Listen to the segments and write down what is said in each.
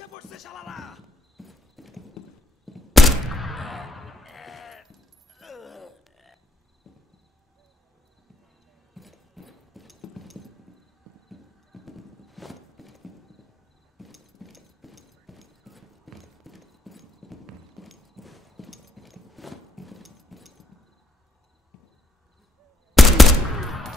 আইসা পড়ছে শালারা Police!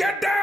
Get down!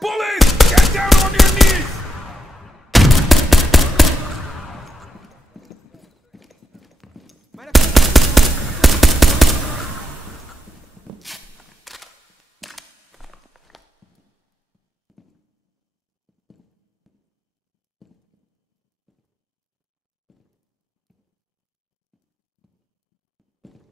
Police!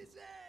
this is!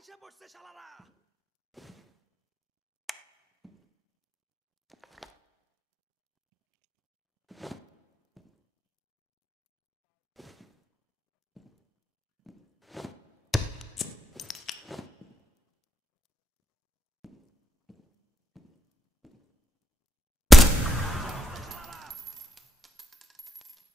আইসা পড়ছে শালারা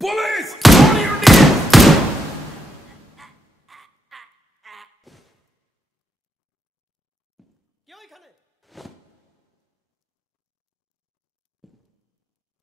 Police! On your knees!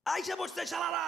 আইসে বসছে শালারা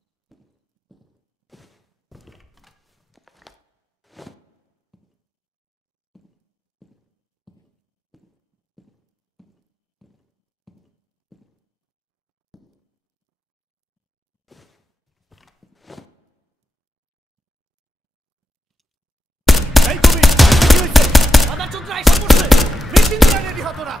トだ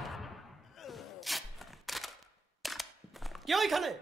良いかね。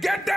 Get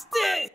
lost it!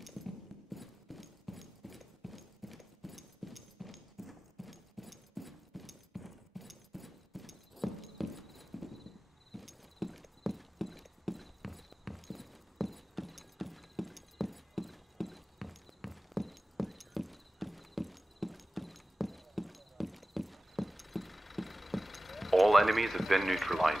All enemies have been neutralized.